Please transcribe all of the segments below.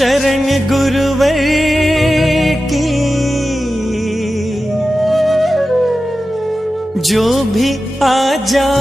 शरण गुरुवर की। जो भी आ जाए,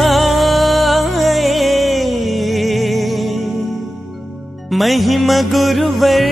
महिमा गुरुवर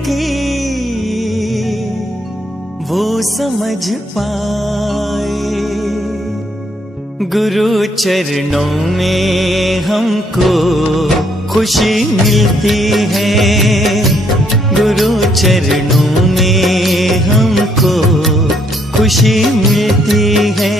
की, वो समझ पाए। गुरु चरणों में हमको खुशी मिलती है। गुरु चरणों में हमको खुशी मिलती है,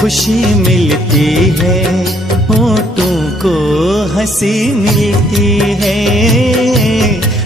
खुशी मिलती है, होठों को हँसी मिलती है।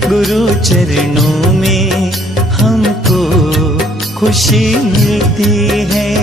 गुरु चरणों में हमको खुशी मिलती है।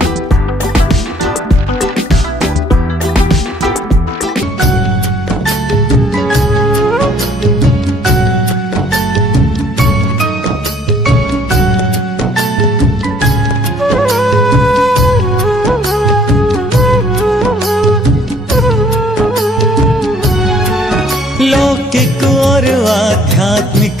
लौकिक और आध्यात्मिक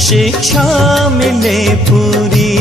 शिक्षा मिले पूरी।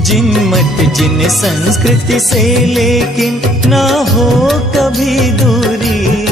जिन मत जिन संस्कृति से लेकिन ना हो कभी दूरी।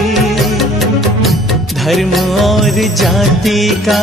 धर्म और जाति का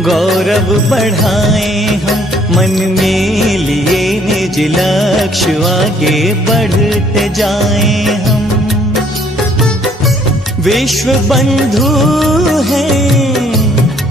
गौरव बढ़ाए हम, मन में लिए निज लक्ष्य आगे बढ़ते जाए हम। विश्व बंधु है,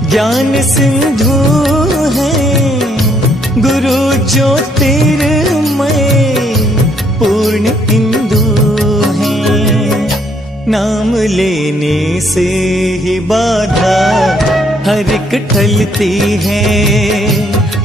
ज्ञान सिंधु है, गुरु ज्योतिर्मय, पूर्ण इंदु है। नाम लेने से ही बाधा हर एक टलती है,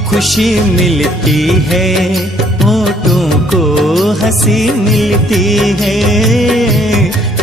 खुशी मिलती है, होठों को हँसी मिलती है।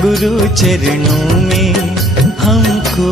गुरु चरणों में हमको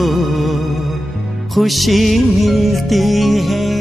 खुशी मिलती है।